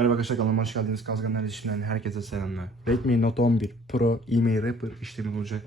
Merhaba arkadaşlar hoş geldiniz. Kazganlar işinden herkese selamlar. Redmi Note 11 Pro email wrapper işlemi olacak.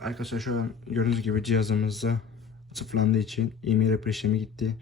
Arkadaşlar şu an gördüğünüz gibi cihazımızda sıfırlandığı için email wrapper işlemi gitti.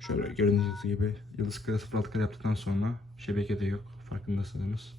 Şöyle gördüğünüz gibi yıldız kare 06 kare yaptıktan sonra şebeke de yok. Farkındasınız.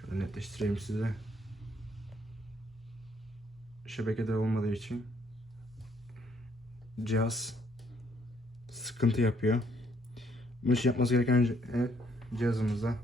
Şöyle netleştireyim size. Şebeke de olmadığı için cihaz sıkıntı yapıyor. Bunun için yapması gereken önce cihazımıza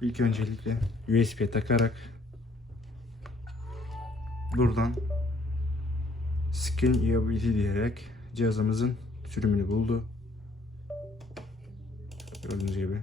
ilk öncelikle USB'ye takarak buradan Skin Usability diyerek cihazımızın sürümünü buldu. Gördüğünüz gibi.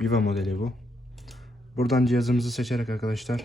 Viva modeli bu. Buradan cihazımızı seçerek arkadaşlar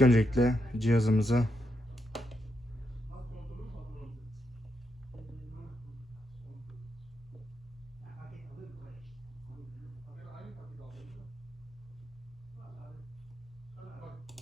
İlk öncelikle cihazımıza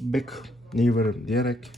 back never diyerek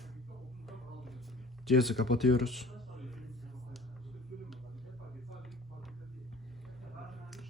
cihazı kapatıyoruz.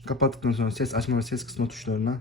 Kapattıktan sonra ses açma ve ses kısma tuşlarına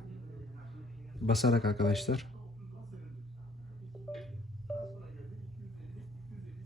basarak arkadaşlar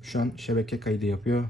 Şu an şebeke kaydı yapıyor.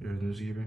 Gördüğünüz gibi.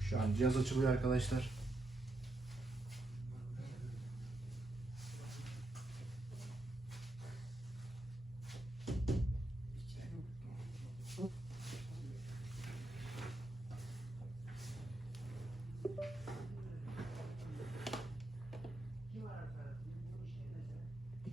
Şu an cihaz açılıyor arkadaşlar.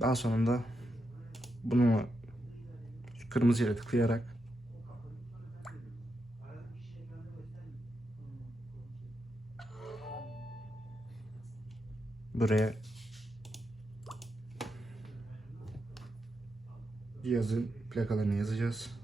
Daha sonunda bunu kırmızı yere tıklayarak buraya cihazın plakalarını yazacağız.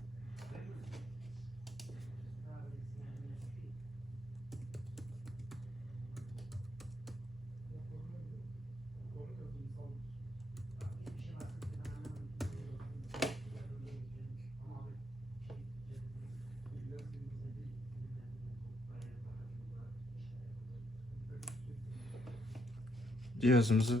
Cihazımızı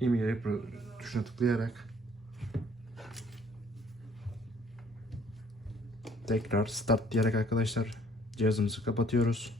email Pro tuşuna tıklayarak tekrar start diyerek arkadaşlar cihazımızı kapatıyoruz.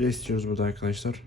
Ve istiyoruz burada arkadaşlar.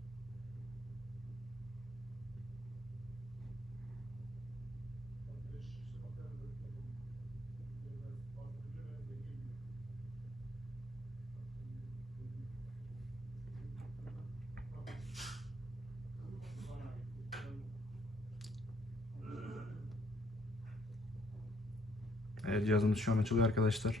Evet cihazımız şu an açılıyor arkadaşlar.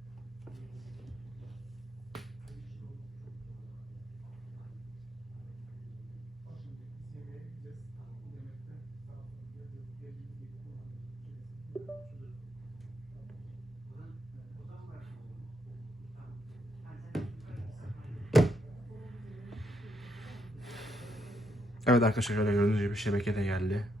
Evet arkadaşlar gördüğünüz gibi şebeke de geldi.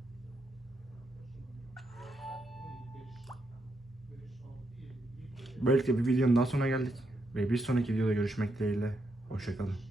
Böylelikle bir videonun daha sonuna geldik. Ve bir sonraki videoda görüşmek dileğiyle. Hoşçakalın.